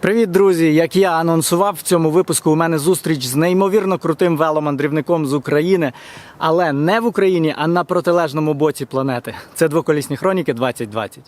Привіт, друзі! Як я анонсував в цьому випуску, у мене зустріч з неймовірно крутим веломандрівником з України, але не в Україні, а на протилежному боці планети. Це двоколісні хроніки 2020.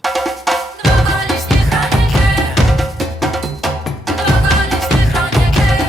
Двоколісні хроніки. Двоколісні хроніки.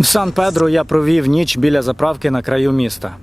В Сан-Педро я провів ніч біля заправки на краю міста.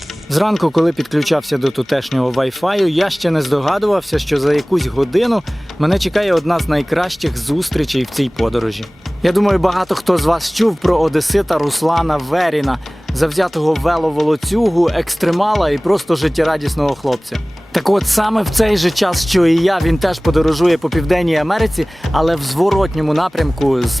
Зранку, коли підключався до тутешнього Wi-Fi, я ще не здогадувався, що за якусь годину мене чекає одна з найкращих зустрічей в цій подорожі. Я думаю, багато хто з вас чув про одесита Руслана Веріна, завзятого веловолоцюгу, екстремала і просто життєрадісного хлопця. Так от саме в цей же час, що і я, він теж подорожує по південній Америці, але в зворотньому напрямку з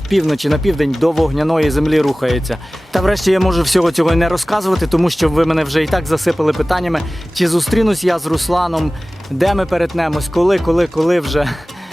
півночі на південь до вогняної землі рухається. Та врешті я можу всього цього не розказувати, тому що ви мене вже і так засипали питаннями, чи зустрінусь я з Русланом, де ми перетнемось, коли, коли, коли вже.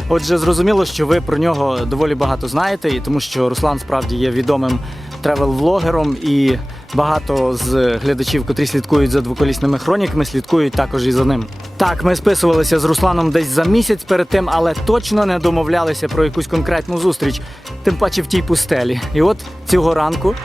Отже, зрозуміло, що ви про нього доволі багато знаєте, тому що Руслан справді є відомим тревел-влогером, і багато з глядачів, котрі слідкують за двоколісними хроніками, слідкують також і за ним. Так, ми списувалися з Русланом десь за місяць перед тим, але точно не домовлялися про якусь конкретну зустріч, тим паче в тій пустелі. І от цього ранку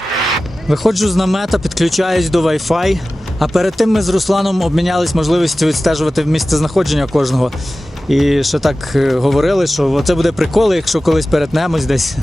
виходжу з намета, підключаюсь до Wi-Fi. А перед тим ми з Русланом обмінялись можливістю відстежувати місце знаходження кожного. І ще так е, говорили, що це буде прикол, якщо колись перетнемось десь.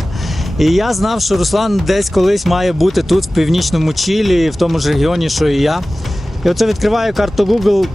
І я знав, що Руслан десь колись має бути тут, в північному Чилі, в тому ж регіоні, що і я. І оце відкриваю карту Google,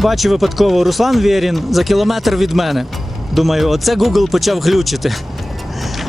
бачу випадково Руслан Вєрін за кілометр від мене. Думаю, оце Google почав глючити.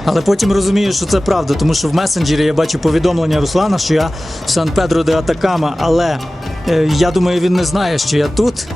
Але потім розумію, що це правда, тому що в месенджері я бачу повідомлення Руслана, що я в Сан-Педро де Атакама, але я думаю, він не знає, що я тут,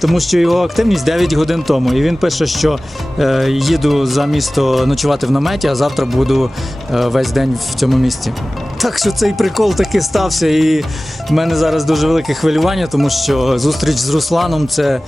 тому що його активність 9 годин тому. І він пише, що е, їду за місто ночувати в наметі, а завтра буду е, весь день в цьому місті. Так що цей прикол таки стався, і в мене зараз дуже велике хвилювання, тому що зустріч з Русланом це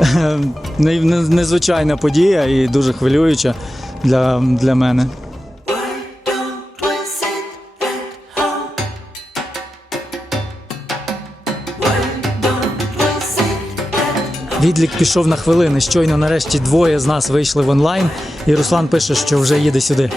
е, не- не- незвичайна подія і дуже хвилююча для, для мене. Відлік пішов на хвилини. Щойно нарешті двоє з нас вийшли в онлайн, і Руслан пише, що вже їде сюди.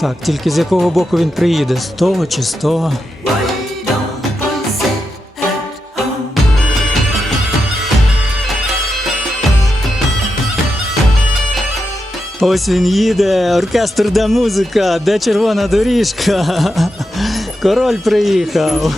Так, тільки з якого боку він приїде? З того чи з того? Ось він їде, оркестр де музика, де червона доріжка. Король приїхав.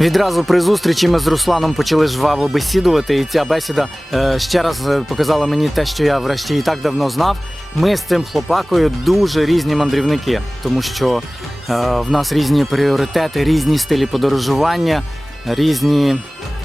Відразу при зустрічі ми з Русланом почали жваво бесідувати, і ця бесіда е, ще раз е, показала мені те, що я врешті і так давно знав. Ми з цим хлопакою дуже різні мандрівники, тому що е, в нас різні пріоритети, різні стилі подорожування, різні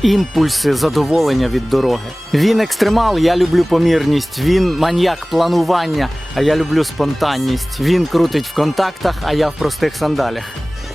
імпульси задоволення від дороги. Він екстремал, я люблю помірність. Він маньяк планування, а я люблю спонтанність. Він крутить в контактах, а я в простих сандалях.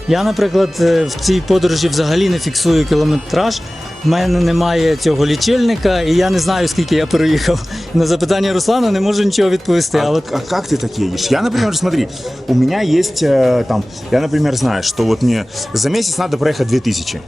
Я, наприклад, е, в цій подорожі взагалі не фіксую кілометраж. В мене немає цього лічильника, і я не знаю, скільки я проїхав. На запитання Руслана не можу нічого відповісти. А, А от а как ты так едешь? Я, например, смотри, у меня есть э, там, я, например, знаю, что вот мне за месяц надо проехать 2000.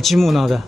Чому треба?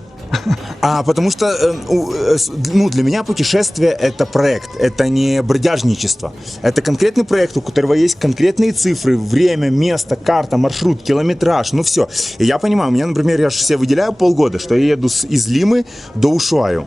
А потому что, э, э, ну, для меня путешествие это проект, это не бродяжничество. Это конкретный проект, у которого есть конкретные цифры, время, место, карта, маршрут, километраж, ну все. И я понимаю, у меня, например, я же себе выделяю полгода, что я еду из Лимы до Ушуаю.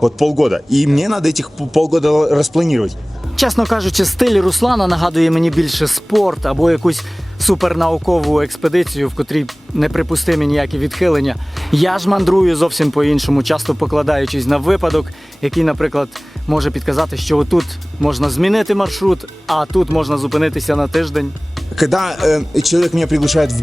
Вот полгода. И мне надо этих полгода распланировать. Чесно кажучи, стиль Руслана нагадує мені більше спорт або якусь супернаукову експедицію, в котрій неприпустимі ніякі відхилення. Я ж мандрую зовсім по-іншому, часто покладаючись на випадок, який, наприклад, може підказати, що отут можна змінити маршрут, а тут можна зупинитися на тиждень. когда э, человек меня приглашает в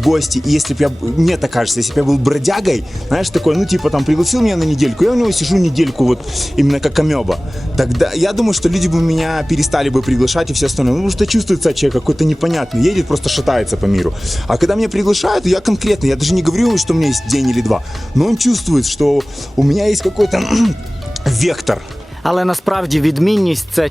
гости, и если бы я, мне так кажется, если бы я был бродягой, знаешь, такой, ну, типа, там, пригласил меня на недельку, я у него сижу недельку, вот, именно как амеба, тогда я думаю, что люди бы меня перестали бы приглашать и все остальное, ну, что чувствуется человек какой-то непонятный, едет, просто шатается по миру. А когда меня приглашают, я конкретно, я даже не говорю, что у меня есть день или два, но он чувствует, что у меня есть какой-то вектор, Але насправді відмінність це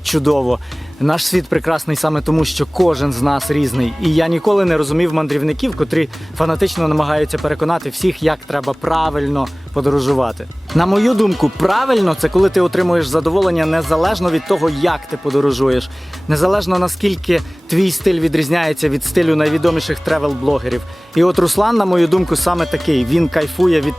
чудово. Наш світ прекрасний саме тому, що кожен з нас різний. І я ніколи не розумів мандрівників, котрі фанатично намагаються переконати всіх, як треба правильно подорожувати. На мою думку, правильно це коли ти отримуєш задоволення незалежно від того, як ти подорожуєш, незалежно наскільки твій стиль відрізняється від стилю найвідоміших тревел-блогерів. І от Руслан, на мою думку, саме такий. Він кайфує від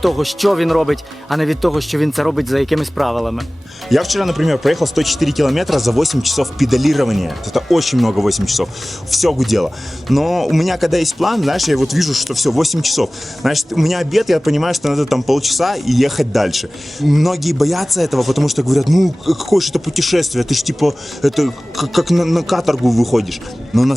того, що він робить, а не від того, що він це робить за якимись правилами. Я вчера, например, проехал 104 километра за 8 часов педалирования. Это очень много 8 часов. Все гудело. Но у меня, когда есть план, знаешь, я вот вижу, что все, 8 часов. Значит, у меня обед, я понимаю, что надо там полчаса и ехать дальше. Многие боятся этого, потому что говорят, ну, какое же это путешествие, ты ж типа, это как на, на каторгу выходишь. Но на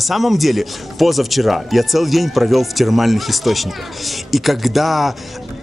самом деле, позавчера я целый день провел в термальных источниках. И когда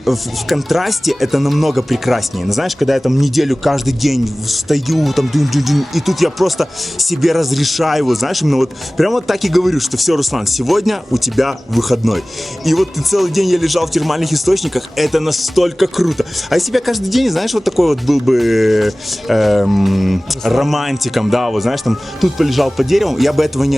в, в контрасте это намного прекраснее. Но знаешь, когда я там неделю каждый день встаю, там дун дун дун, и тут я просто себе разрешаю, вот, знаешь, именно вот прямо вот так и говорю, что все, Руслан, сегодня у тебя выходной. И вот ты целый день я лежал в термальных источниках, это настолько круто. А если бы я каждый день, знаешь, вот такой вот был бы эм, романтиком, да, вот знаешь, там тут полежал под деревом, я бы этого не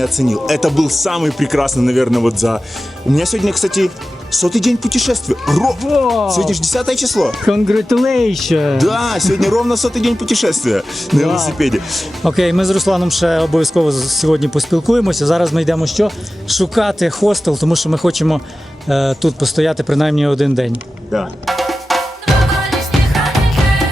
оценил. Это был самый прекрасный, наверное, вот за... У меня сегодня, кстати, сотый день путешествия. Ро... Вау! Сегодня же десятое число. Congratulations! Да, сегодня ровно сотый день путешествия на Вау. велосипеде. Окей, ми з Русланом ще обов'язково з- сьогодні поспілкуємося. Зараз ми йдемо що? Шукати хостел, тому що ми хочемо е, тут постояти принаймні один день. Да.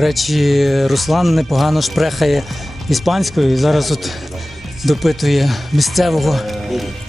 До речі, Руслан непогано шпрехає іспанською і зараз от допитує місцевого,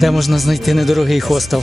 де можна знайти недорогий хостел.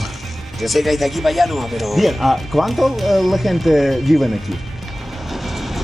Yo sé que hay de aquí para allá no, pero Bien, ¿a cuánto eh, la gente viven aquí?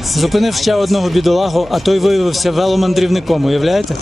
Зупинив ще одного бідолагу, а той виявився веломандрівником, уявляєте?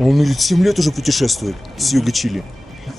Он говорит, 7 лет уже путешествует с юга Чили.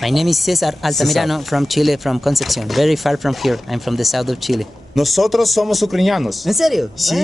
My name is Cesar Altamirano César. from Chile, from Concepcion, very far from here. I'm from the south of Chile. Nosotros somos ucranianos. ¿En serio? Sí.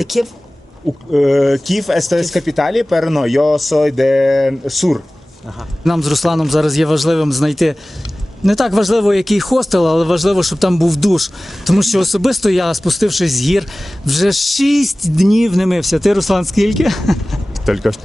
¿De Kiev? U- eh, Kiev esto es capitale, pero no, yo soy de sur. Ага. Нам з Русланом зараз є важливим знайти. Не так важливо, який хостел, але важливо, щоб там був душ. Тому що особисто я, спустившись з гір, вже 6 днів не мився. Ти, Руслан, скільки? Только что.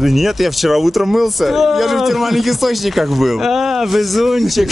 Да нет, я вчера утром мылся. Я же в термальных источниках был. А, безунчик.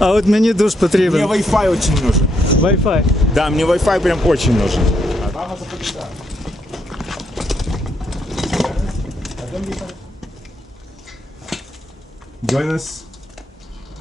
А от мені душ Мне потрібен. Wi-Fi очень нужен. Wi-Fi. Да, мне Wi-Fi прям очень нужен. Join us.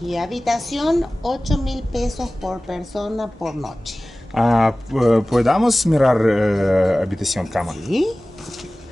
Y habitación, 8 mil pesos por persona por noche. А, э, podamos mirar э, habitación cama? ¿Sí?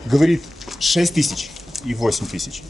Говорит 6 тысяч и 8 тысяч.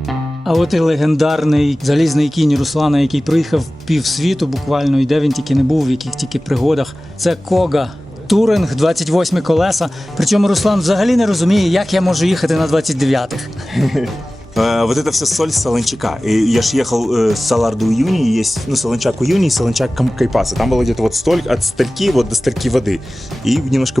А от і легендарний залізний кінь Руслана, який проїхав пів світу буквально, і де він тільки не був, в яких тільки пригодах. Це Кога. Туринг, 28 колеса. Причому Руслан взагалі не розуміє, як я можу їхати на 29-х. Э, вот это все соль с Солончака. И я ж ехал э, с Саларду Июни, и есть, ну, Солончак Июни и Солончак Кам- Кайпаса. Там было где-то вот столь, от стальки вот до стальки воды. И немножко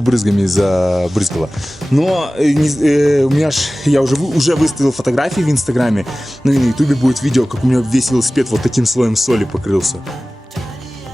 брызгами забрызгало. Но э, не з- э, у меня ж, я уже, вы- уже выставил фотографии в Инстаграме, ну и на Ютубе будет видео, как у меня весь велосипед вот таким слоем соли покрылся.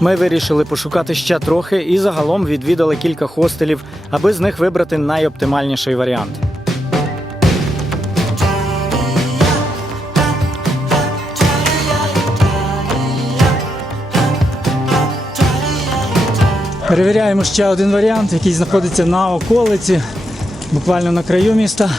Ми вирішили пошукати ще трохи і загалом відвідали кілька хостелів, аби з них вибрати найоптимальніший варіант. Перевіряємо ще один варіант, який знаходиться на околиці, буквально на краю міста.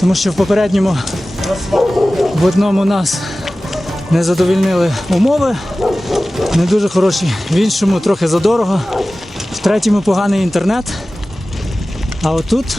Тому що в попередньому в одному нас не задовільнили умови, не дуже хороші, в іншому трохи задорого, в третьому поганий інтернет. А отут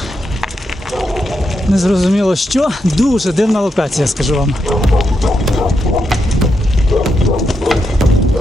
незрозуміло що, дуже дивна локація, скажу вам.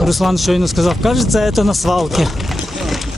Руслан щойно сказав, кажеться, це на свалці.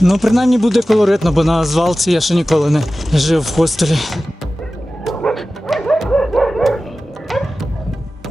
Ну, принаймні буде колоритно, бо на звалці я ще ніколи не жив в хостелі.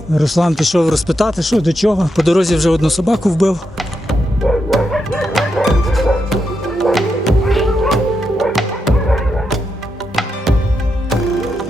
Руслан пішов розпитати, що до чого. По дорозі вже одну собаку вбив.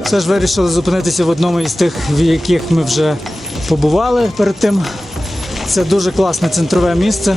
Все ж вирішили зупинитися в одному із тих, в яких ми вже побували перед тим. Це дуже класне центрове місце,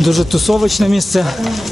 дуже тусовочне місце,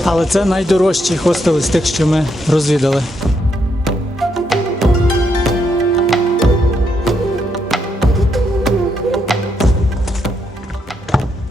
але це найдорожчий хостел із тих, що ми розвідали.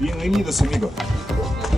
Bienvenidos, amigo.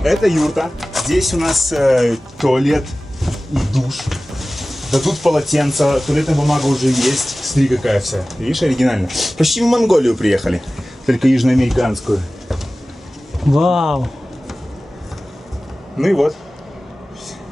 Это юрта. Здесь у нас э, туалет и душ. Да тут полотенце, туалетная бумага уже есть. Смотри, какая вся. Видишь, оригинально. Почти в Монголию приехали. Только южноамериканскую. Вау! Ну и вот.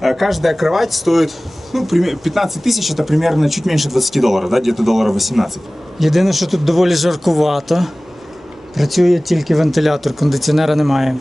А Каждая кровать стоит ну, пример- 15 тысяч, это примерно чуть меньше 20 долларов, да, где-то долларов 18. Єдине, що тут доволі жаркувато. Працює тільки вентилятор, кондиціонера немає.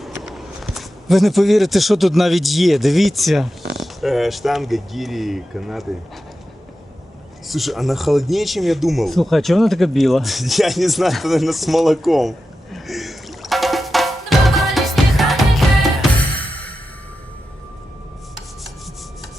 Ви не повірите, що тут навіть є. Дивіться. Э, штанга, гири, канаты. Слушай, она холоднее, чем я думал. Слухай, а чого вона така біла? Я не знаю, это, наверное, с молоком.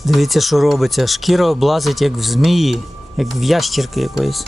Дивіться, що робиться. Шкіра облазить, як в змії, як в ящірки якоїсь.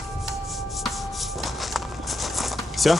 Все?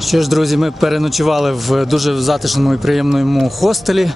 Що ж, друзі, ми переночували в дуже затишному і приємному хостелі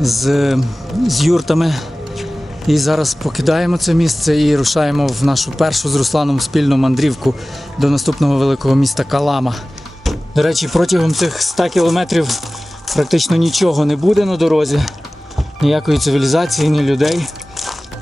з, з юртами. І зараз покидаємо це місце і рушаємо в нашу першу з Русланом спільну мандрівку до наступного великого міста Калама. До речі, протягом цих 100 кілометрів практично нічого не буде на дорозі, ніякої цивілізації, ні людей.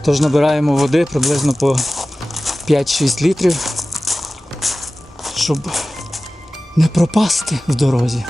Тож набираємо води приблизно по 5-6 літрів, щоб не пропасти в дорозі.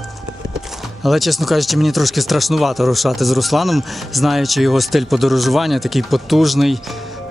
Але, чесно кажучи, мені трошки страшнувато рушати з Русланом, знаючи його стиль подорожування, такий потужний,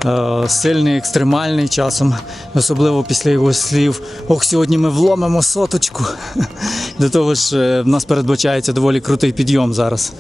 е, сильний, екстремальний часом, особливо після його слів. Ох, сьогодні ми вломимо соточку. До того ж, е, в нас передбачається доволі крутий підйом зараз.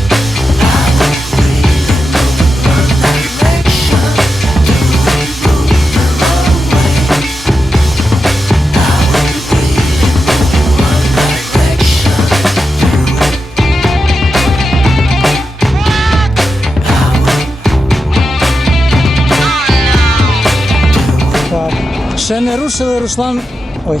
Ще не рушили Руслан. Ой.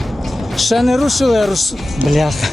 Ще не рушили, Рус... Бляха.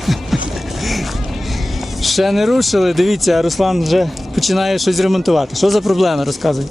Ще не рушили, дивіться, Руслан вже починає щось ремонтувати. Що за проблема, розказуй.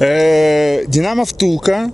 Динамо втулка,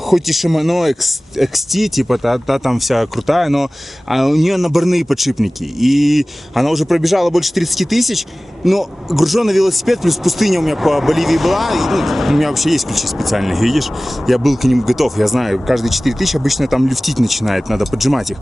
хоть и Shimano X- XT, типа та, та там вся крутая, но а, у нее наборные подшипники. И она уже пробежала больше 30 тысяч, но груженный велосипед, плюс пустыня у меня по Боливии была, и, ну, у меня вообще есть ключи специальные, видишь, я был к ним готов, я знаю, каждые 4 тысячи обычно там люфтить начинает, надо поджимать их.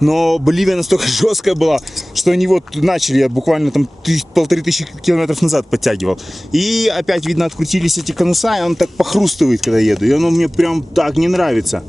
Но Боливия настолько жесткая была, что они вот начали, я буквально там полторы тысячи километров назад подтягивал. И опять, видно, открутились эти конуса, и он так похрустывает, когда еду. И оно мне прям так не нравится.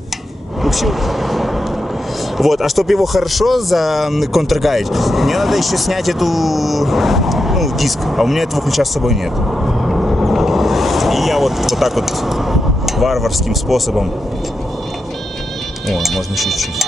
Вообще... Вот, а чтобы его хорошо за контргаить, мне надо еще снять эту, ну, диск, а у меня этого ключа с собой нет. И я вот, вот так вот варварским способом, о, можно чуть-чуть.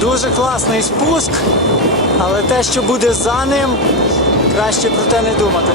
Дуже класний спуск, але те, що буде за ним, краще про те не думати.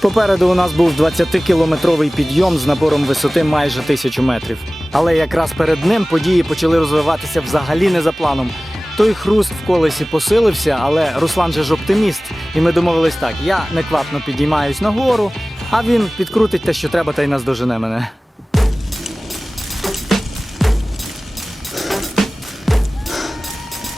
Попереду у нас був 20-кілометровий підйом з набором висоти майже тисячу метрів. Але якраз перед ним події почали розвиватися взагалі не за планом. Той хруст в колесі посилився, але Руслан же ж оптиміст, і ми домовились так: я неквапно підіймаюсь нагору, а він підкрутить те, що треба, та й наздожене мене.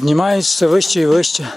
Піднімаюсь все вище і вище.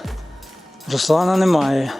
Руслана немає.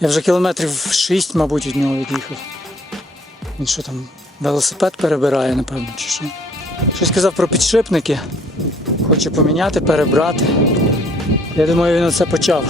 Я вже кілометрів 6, мабуть, від нього від'їхав. Він що там, велосипед перебирає, напевно, чи що. Щось казав про підшипники. Хоче поміняти, перебрати. Я думаю, він оце почав.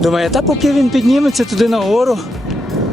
Думає, та поки він підніметься туди нагору,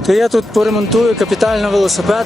то я тут поремонтую капітально велосипед.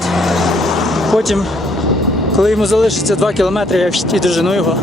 Потім, коли йому залишиться 2 кілометри, я і дожену його.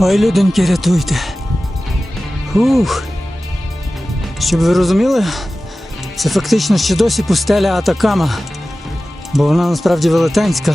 Ой, людоньки, рятуйте. Ух. Щоб ви розуміли, це фактично ще досі пустеля Атакама, бо вона насправді велетенська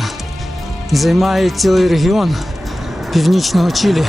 і займає цілий регіон північного Чилі.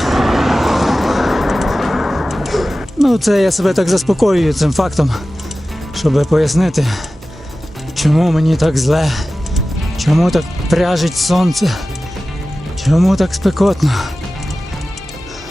Ну, це я себе так заспокоюю цим фактом, щоб пояснити, чому мені так зле, чому так пряжить сонце, чому так спекотно.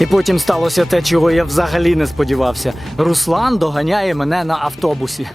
І потім сталося те, чого я взагалі не сподівався. Руслан доганяє мене на автобусі.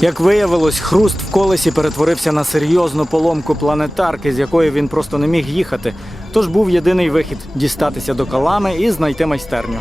Як виявилось, хруст в колесі перетворився на серйозну поломку планетарки, з якої він просто не міг їхати. Тож був єдиний вихід дістатися до калами і знайти майстерню.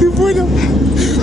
Ты понял?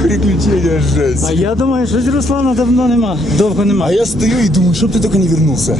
Приключения жесть. А я думаю, що Руслана давно нема, довго нема. А я стою и думаю, чтоб ты только не вернулся.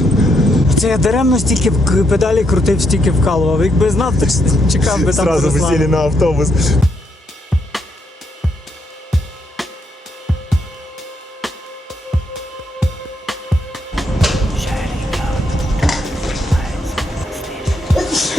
Це я даремно стільки педалі крутив, стільки вкалував. Якби знав, то чекав би там Сразу бы Руслана. сели на автобус.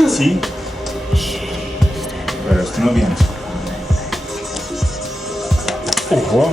Sí. Pero esto no viene. Ого.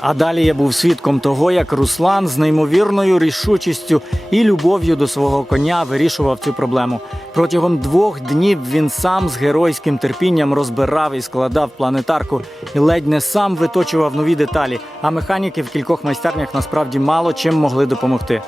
А далі я був свідком того, як Руслан з неймовірною рішучістю і любов'ю до свого коня вирішував цю проблему. Протягом двох днів він сам з геройським терпінням розбирав і складав планетарку і ледь не сам виточував нові деталі. А механіки в кількох майстернях насправді мало чим могли допомогти.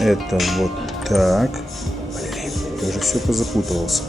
Это вот так. Я уже все позапутывался.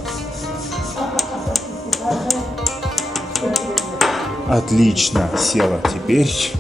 Отлично, села. Теперь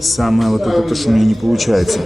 самое вот это, то, что у меня не получается.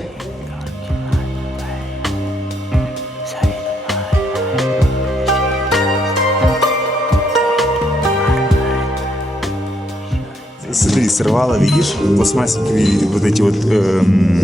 Сорвало, видишь, пластмассовые вот эти вот, эм,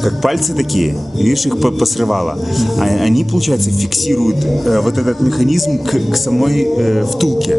как пальцы такие, видишь, их по- посрывало. А они, получается, фиксируют э, вот этот механизм к, к самой э, втулке.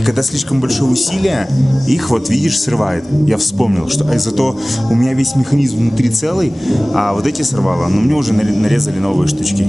И когда слишком большое усилие, их вот, видишь, срывает. Я вспомнил, что а зато у меня весь механизм внутри целый, а вот эти сорвало, но мне уже наре- нарезали новые штучки.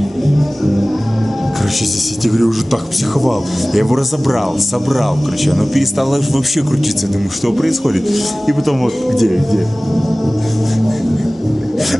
Короче, здесь я тебе уже так психовал. Я его разобрал, собрал, короче, оно перестало вообще крутиться. Я думаю, что происходит? И потом вот, где, где?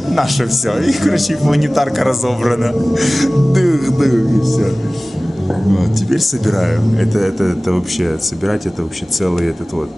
Наше все. И, короче, монетарка разобрана. Дых, дых, и все. Вот, теперь собираю. Это, это, это вообще, собирать это вообще целый этот вот.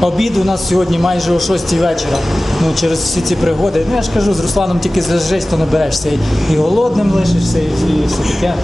Обід у нас сьогодні майже о 6 вечора. Ну, через всі ці пригоди. Ну я ж кажу, з Русланом тільки зв'яжись, то наберешся. І, і голодним лишишся, і, і все таке.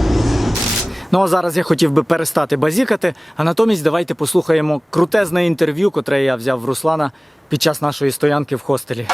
Ну а зараз я хотів би перестати базікати, а натомість давайте послухаємо крутезне інтерв'ю, котре я взяв в Руслана під час нашої стоянки в хостелі.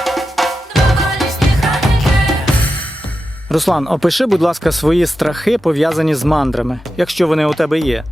Руслан, опиши, будь ласка, свої страхи пов'язані з мандрами, якщо вони у тебе є.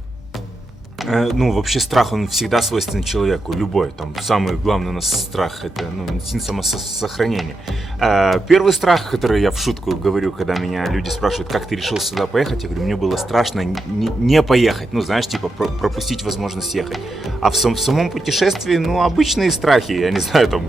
Э, Ну, вообще страх, он всегда свойственен человеку, любой. Там самый главный у нас страх это ну, инстинкт самосохранения. Э, Первый страх, который я в шутку говорю, когда меня люди спрашивают, как ты решил сюда поехать, я говорю, мне было страшно не, поехать, ну, знаешь, типа про- пропустить возможность ехать. А в, сам- в самом путешествии, ну, обычные страхи, я не знаю, там,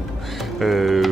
э,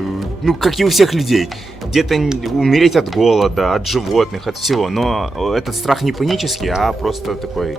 ну, как и у всех людей. Где-то умереть от голода, от животных, от всего. Но этот страх не панический, а просто такой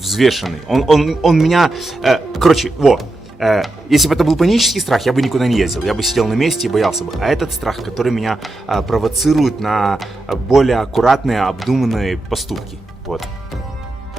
взвешенный. Он, он, он меня... э, короче, во. э, если бы это был панический страх, я бы никуда не ездил. Я бы сидел на месте и боялся бы. А этот страх, который меня э, провоцирует на более аккуратные, обдуманные поступки. Вот.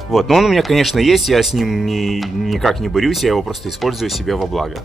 Вот. Но он у меня, конечно, есть. Я с ним ни, никак не борюсь. Я его просто использую себе во благо.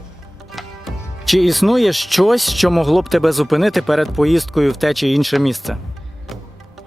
Чи існує щось, що могло б тебе зупинити перед поїздкою в те чи інше місце?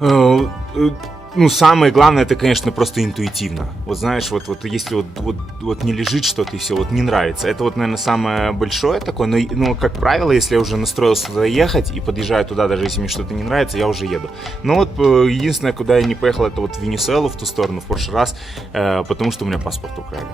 Э, э, Ну, самое главное, это, конечно, просто интуитивно. Вот знаешь, вот, вот если вот, вот, вот не лежит что-то и все, вот не нравится. Это вот, наверное, самое большое такое. Но, ну, как правило, если я уже настроился туда ехать и подъезжаю туда, даже если мне что-то не нравится, я уже еду. Но вот э, единственное, куда я не поехал, это вот в Венесуэлу, в ту сторону, в прошлый раз, э, потому что у меня паспорт украли.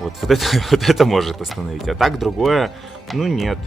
Вот, вот, это, вот это может остановить. А так другое, ну, нет.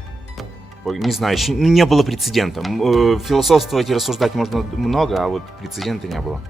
Не знаю, еще ну, не было прецедента. Э, Философствовать и рассуждать можно много, а вот прецедента не было.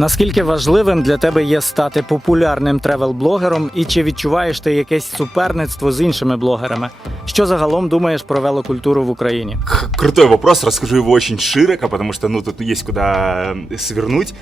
Наскільки важливим для тебе є стати популярним тревел-блогером і чи відчуваєш ти якесь суперництво з іншими блогерами? Що загалом думаєш про велокультуру в Україні? Крутой вопрос, расскажу его очень широко, потому что, ну, тут есть куда э, свернуть.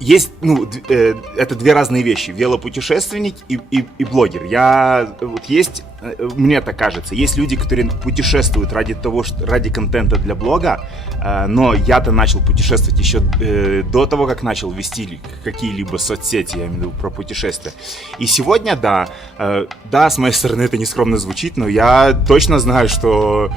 Есть, ну, э, это две разные вещи. Велопутешественник и, и, и блогер. Я, вот есть, э, мне так кажется, есть люди, которые путешествуют ради того, что, ради контента для блога, э, но я-то начал путешествовать еще э, до того, как начал вести ли- какие-либо соцсети, я имею в виду про путешествия. И сегодня, да, э, да, с моей стороны это нескромно звучит, но я точно знаю, что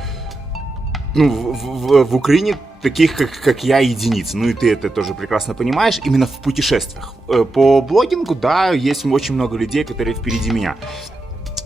ну, в, в- в Украине таких, как, как я, единиц. Ну и ты это тоже прекрасно понимаешь, именно в путешествиях. Э, По блогингу, да, есть очень много людей, которые впереди меня.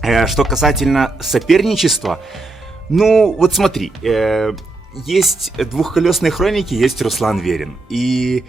Э, Что касательно соперничества, ну, вот смотри, э, есть двухколесные хроники, есть Руслан Верин. И и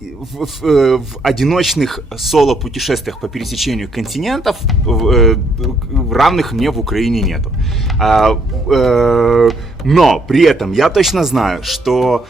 в, в- э, в одиночных соло-путешествиях по пересечению континентов в- э, в- равных мне в Украине нету. А, э, но при этом я точно знаю, что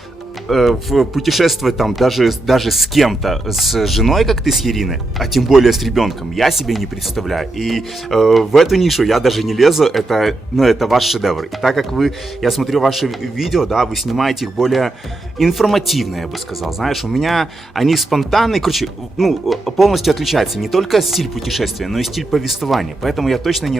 э, в путешествовать там даже, даже с кем-то, с женой, как ты с Ириной, а тем более с ребенком, я себе не представляю. И э, в эту нишу я даже не лезу, это, ну, это ваш шедевр. И так как вы, я смотрю ваши видео, да, вы снимаете их более информативно, я бы сказал, знаешь, у меня они спонтанные, короче, ну, полностью отличаются не только стиль путешествия, но и стиль повествования, поэтому я точно не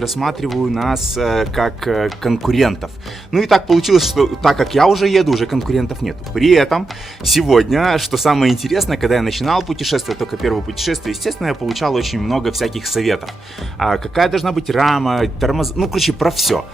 рассматриваю нас э, как э, конкурентов. Ну и так получилось, что так как я уже еду, уже конкурентов нету. При этом сегодня, что самое интересное, когда я начинал путешествовать, только первое путешествие, естественно, я получал очень много всяких советов. А какая должна быть рама, тормоз... Ну, короче, про все.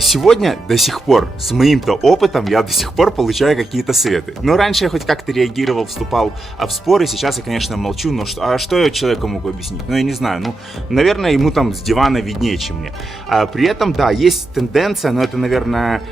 Сегодня до сих пор с моим-то опытом я до сих пор получаю какие-то советы. Но раньше я хоть как-то реагировал, вступал а, в споры, сейчас я, конечно, молчу, но что, а что я человеку могу объяснить? Ну, я не знаю, ну, наверное, ему там с дивана виднее, чем мне. А при этом, да, есть тенденция, но это, наверное,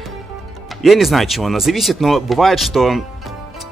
я не знаю, от чего она зависит, но бывает, что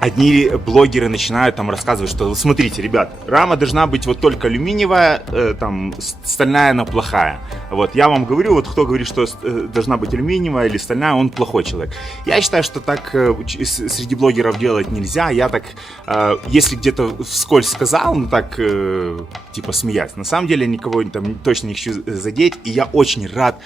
одни блогеры начинают там рассказывать, что «Вот смотрите, ребят, рама должна быть вот только алюминиевая, э, там стальная она плохая. Вот я вам говорю, вот кто говорит, что э, должна быть алюминиевая или стальная, он плохой человек. Я считаю, что так э, среди блогеров делать нельзя. Я так, э, если где-то вскользь сказал, ну так э, типа смеясь, на самом деле никого там точно не хочу задеть, и я очень рад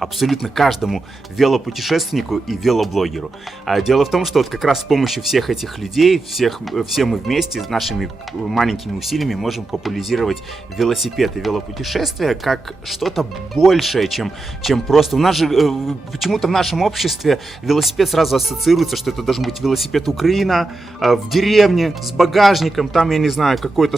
абсолютно каждому велопутешественнику и велоблогеру. А дело в том, что вот как раз с помощью всех этих людей, всех, э, все мы вместе с нашими э, маленькими усилиями можем популяризировать велосипед и велопутешествия как что-то большее, чем, чем просто... У нас же э, почему-то в нашем обществе велосипед сразу ассоциируется, что это должен быть велосипед Украина э, в деревне с багажником, там, я не знаю, какой-то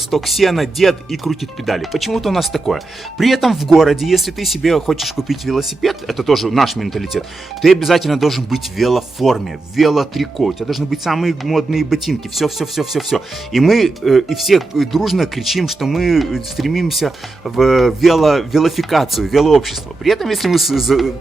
сток сена, дед и крутит педали. Почему-то у нас такое. При этом в городе, если ты себе хочешь купить велосипед, это тоже наш менталитет, ты обязательно должен быть в велоформе, в велотрико, у тебя должны быть самые модные ботинки, все, все, все, все, все. И мы, э, и все э, дружно кричим, что мы э, стремимся в вело, велофикацию, велообщество. При этом, если мы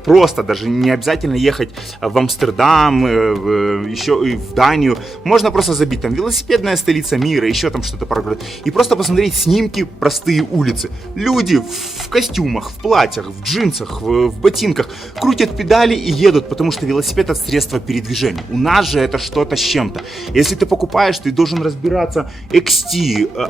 просто, даже не обязательно ехать в Амстердам, в- еще и в Данию, можно просто забить там велосипедная столица мира, еще там что-то про и просто посмотреть снимки простые улицы. Люди в костюмах, в платьях, в джинсах, в, в ботинках крутят педали и едут, потому что велосипед это средство передвижения. У нас же это что-то с чем-то. Если ты покупаешь, ты должен разбираться XT, э,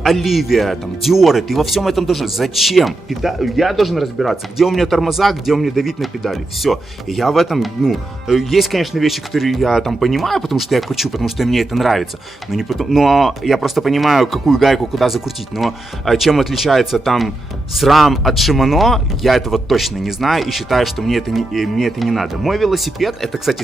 Оливия, там, Диоры, ты во всем этом должен. Зачем? Педа- Я должен разбираться, где у меня тормоза, где у меня давить на педали. Все. И я в этом, ну, э, есть, конечно, вещи, которые я там понимаю, потому что я кручу, потому что мне это нравится. Но, не потому, но я просто понимаю, какую гайку куда закрутить. Но э, чем отличается там SRAM от Shimano, я этого точно не знаю и считаю, что мне это не, мне это не надо. Мой велосипед, это, кстати,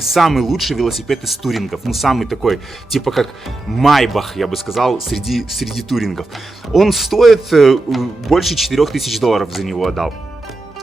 самый лучший велосипед из турингов. Ну, самый такой, типа как Майбах, я бы сказал, среди, среди турингов. Он стоит э, больше 4000 долларов за него отдал.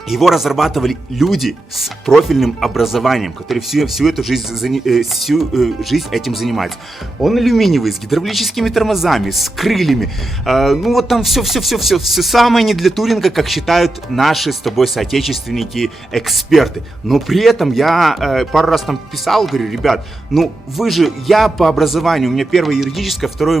Его разрабатывали люди с профильным образованием, которые всю, всю эту жизнь, э, всю э, жизнь этим занимаются. Он алюминиевый, с гидравлическими тормозами, с крыльями. Э, ну вот там все, все, все, все, все самое не для туринга, как считают наши с тобой соотечественники, эксперты. Но при этом я э, пару раз там писал, говорю, ребят, ну вы же, я по образованию, у меня первое юридическое, второе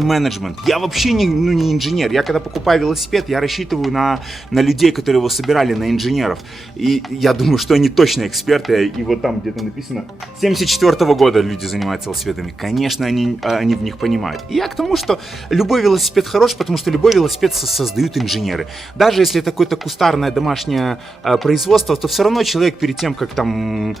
менеджмент. Я вообще не, ну, не инженер. Я когда покупаю велосипед, я рассчитываю на, на людей, которые его собирали, на инженеров. Тренеров. И я думаю, что они точно эксперты. И вот там где-то написано 74 года люди занимаются велосипедами. Конечно, они, они в них понимают. И я к тому, что любой велосипед хорош, потому что любой велосипед со- создают инженеры. Даже если это какое-то кустарное домашнее э, производство, то все равно человек перед тем, как там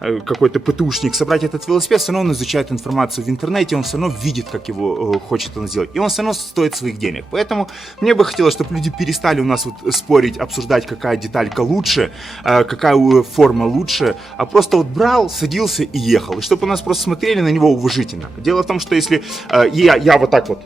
э, какой-то ПТУшник собрать этот велосипед, все равно он изучает информацию в интернете, он все равно видит, как его э, хочет он сделать. И он все равно стоит своих денег. Поэтому мне бы хотелось, чтобы люди перестали у нас вот спорить, обсуждать, какая деталька лучше, э, какая э, форма лучше, а просто вот брал, садился и ехал. И чтобы у нас просто смотрели на него уважительно. Дело в том, что если э, я, я вот так вот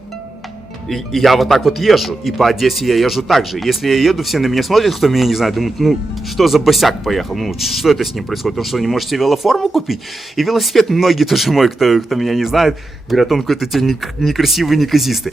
и, я вот так вот езжу, и по Одессе я езжу так же. Если я еду, все на меня смотрят, кто меня не знает, думают, ну, что за босяк поехал, ну, что это с ним происходит, он что, не может себе велоформу купить? И велосипед многие тоже мой, кто, кто меня не знает, говорят, он какой-то тебе нек- некрасивый, неказистый.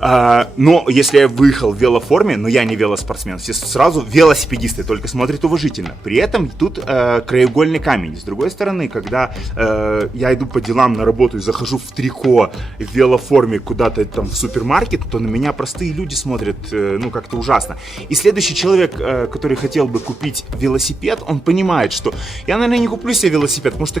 А, но если я выехал в велоформе, но я не велоспортсмен, все сразу велосипедисты, только смотрят уважительно. При этом тут э, краеугольный камень. С другой стороны, когда э, я иду по делам на работу и захожу в трико, в велоформе куда-то там в супермаркет, то на меня простые люди смотрят, э, ну, как-то ужасно. И следующий человек, э, который хотел бы купить велосипед, он понимает, что я, наверное, не куплю себе велосипед, потому что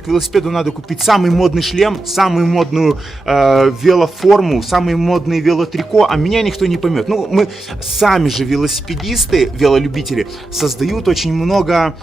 к велосипеду надо купить самый модный шлем, самую модную э, велоформу, самые модные велотрико, а меня никто не поймет. Ну, мы сами же велосипедисты, велолюбители, создают очень много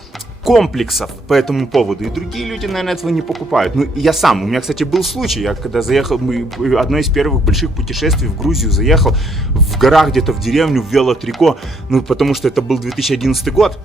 комплексов по этому поводу. И другие люди, наверное, этого не покупают. Ну, я сам. У меня, кстати, был случай. Я когда заехал, мы, одно из первых больших путешествий в Грузию заехал в горах где-то в деревню в велотрико. Ну, потому что это был 2011 год.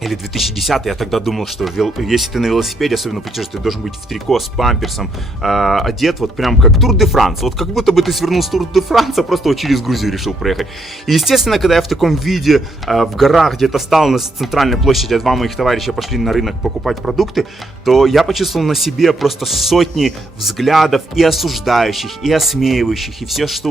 Или 2010 я тогда думал, что вел- если ты на велосипеде, особенно путешествуешь, ты должен быть в трико с памперсом, э, одет вот прям как Тур де Франс. Вот как будто бы ты свернул с Тур де Франса, просто вот через Грузию решил проехать. И естественно, когда я в таком виде э, в горах где-то стал на центральной площади, а два моих товарища пошли на рынок покупать продукты, то я почувствовал на себе просто сотни взглядов и осуждающих, и осмеивающих, и все что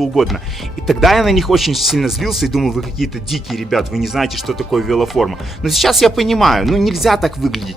угодно. И тогда я на них очень сильно злился и думал, вы какие-то дикие ребят, вы не знаете, что такое велоформа. Но сейчас я понимаю, ну нельзя так выглядеть.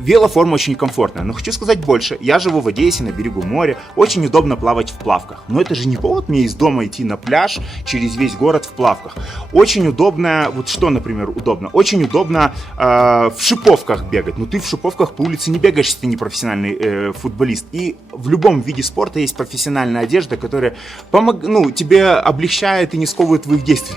Велоформа очень комфортная, но хочу сказать больше. Я живу в Одессе, на берегу моря, очень удобно плавать в плавках. Но это же не повод мне из дома идти на пляж через весь город в плавках. Очень удобно, вот что, например, удобно? Очень удобно э, в шиповках бегать. Но ты в шиповках по улице не бегаешь, если ты не профессиональный э, футболист. И в любом виде спорта есть профессиональная одежда, которая помог, ну, тебе облегчает и не сковывает твоих действий.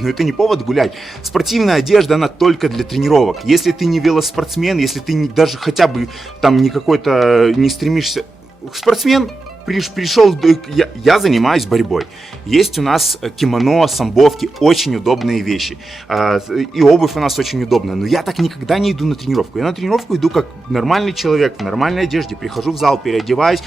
Но это не повод гулять. Спортивная одежда, она только для тренировок. Если ты не велоспортсмен, если ты не, даже хотя бы там не какой-то не стремишься... Спортсмен приш- пришел, я, я занимаюсь борьбой. Есть у нас э, кимоно, самбовки, очень удобные вещи. А, И обувь у нас очень удобная. Но я так никогда не иду на тренировку. Я на тренировку иду как нормальный человек, в нормальной одежде. Прихожу в зал, переодеваюсь,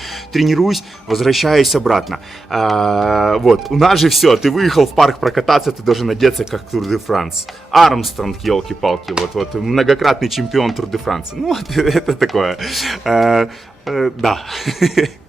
тренируюсь, возвращаюсь обратно. А, Вот, у нас же все. Ты выехал в парк прокататься, ты должен одеться как Тур де Франс. Армстронг, елки-палки, вот, вот, многократный чемпион Тур де Франс. Ну, это такое. Э, э, Да.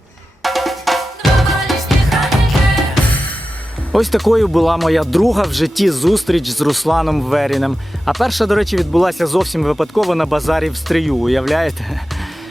Ось такою була моя друга в житті зустріч з Русланом Веріним. А перша, до речі, відбулася зовсім випадково на базарі в стрию. Уявляєте?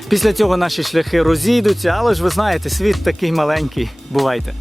Після цього наші шляхи розійдуться, але ж ви знаєте, світ такий маленький. Бувайте.